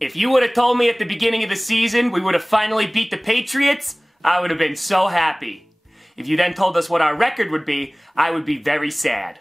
If you would have told me at the beginning of the season we would have finally beat the Patriots, I would have been so happy. If you then told us what our record would be, I would be very sad.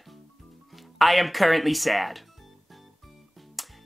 I am currently sad.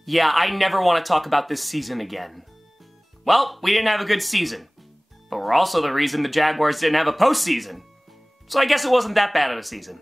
Yeah, I never want to talk about this season again. Well, we didn't have a good season. But we're also the reason the Jaguars didn't have a postseason. So I guess it wasn't that bad of a season.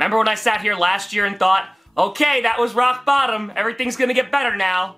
Remember when I sat here last year and thought, okay, that was rock bottom, everything's gonna get better now?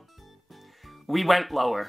We went lower.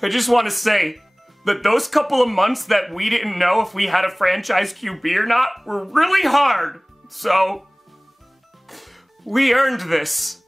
I just want to say that those couple of months that we didn't know if we had a franchise QB or not were really hard. So, we earned this.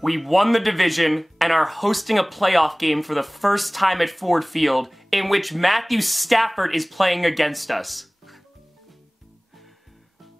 We won the division and are hosting a playoff game for the first time at Ford Field in which Matthew Stafford is playing against us.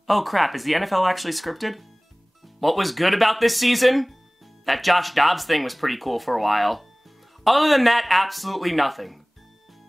Oh crap, is the NFL actually scripted? What was good about this season? That Josh Dobbs thing was pretty cool for a while. Other than that, absolutely nothing.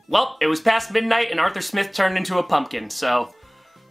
Well, it was past midnight and Arthur Smith turned into a pumpkin, so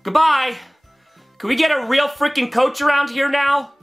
goodbye. Can we get a real freaking coach around here now?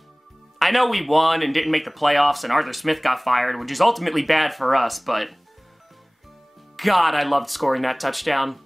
I know we won and didn't make the playoffs and Arthur Smith got fired, which is ultimately bad for us, but God, I loved scoring that touchdown.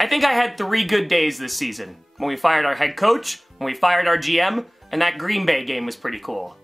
I think I had three good days this season. When we fired our head coach, when we fired our GM, and that Green Bay game was pretty cool.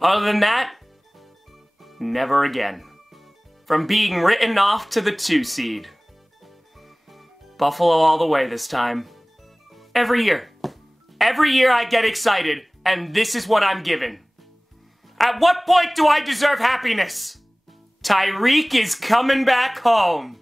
Other than that, never again. From being written off to the two seed. Buffalo all the way this time. Every year. Every year I get excited, and this is what I'm given. At what point do I deserve happiness? Tyreek is coming back home.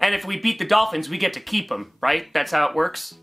And if we beat the Dolphins, we get to keep him, right? That's how it works.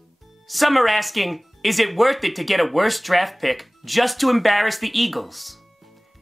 Some are asking, is it worth it to get a worse draft pick just to embarrass the Eagles?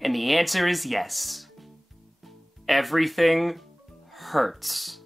And the answer is yes. Everything hurts.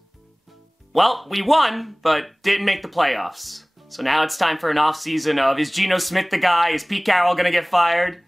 Well, we won, but didn't make the playoffs. So now it's time for an offseason of is Geno Smith the guy? Is Pete Carroll gonna get fired?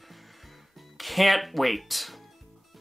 Can't wait.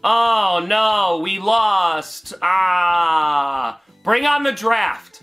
Oh no, we lost. Ah, bring on the draft.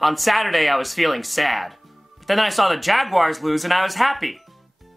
On Saturday, I was feeling sad. But then I saw the Jaguars lose and I was happy.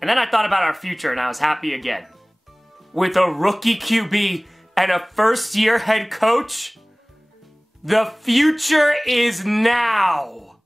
And then I thought about our future and I was happy again. With a rookie QB and a first year head coach, the future is now.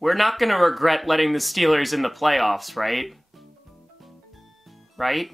We're not gonna regret letting the Steelers in the playoffs, right? Right?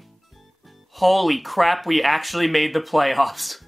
Holy crap, we actually made the playoffs.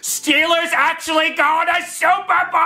Steelers actually going to Super Bowl!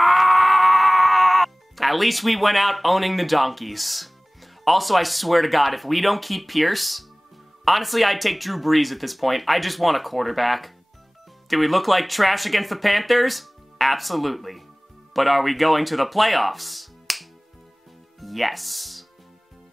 At least we went out owning the donkeys. Also, I swear to God, if we don't keep Pierce, honestly, I'd take Drew Brees at this point. I just want a quarterback. Do we look like trash against the Panthers? Absolutely. But are we going to the playoffs? Yes.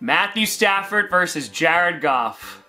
Matthew Stafford versus Jared Goff.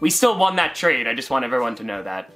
We still won that trade, I just want everyone to know that.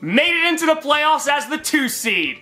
Made it into the playoffs as the two seed.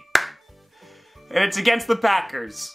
And it's against the Packers.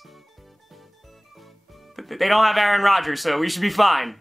They don't have Aaron Rodgers, so we should be fine.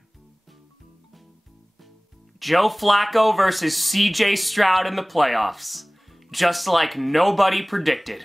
Joe Flacco versus CJ Stroud in the playoffs. Just like nobody predicted.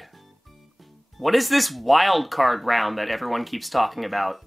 What is this wild card round that everyone keeps talking about?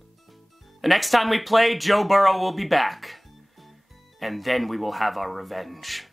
The next time we play, Joe Burrow will be back. And then we will have our revenge.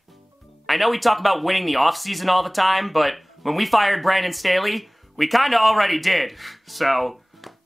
I know we talk about winning the offseason all the time, but when we fired Brandon Staley, we kinda already did. So,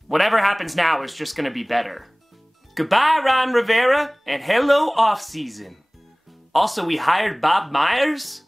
whatever happens now is just gonna be better. Goodbye, Ron Rivera, and hello, offseason. Also, we hired Bob Myers.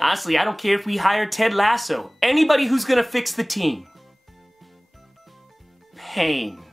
Honestly, I don't care if we hire Ted Lasso. Anybody who's gonna fix the team. Pain.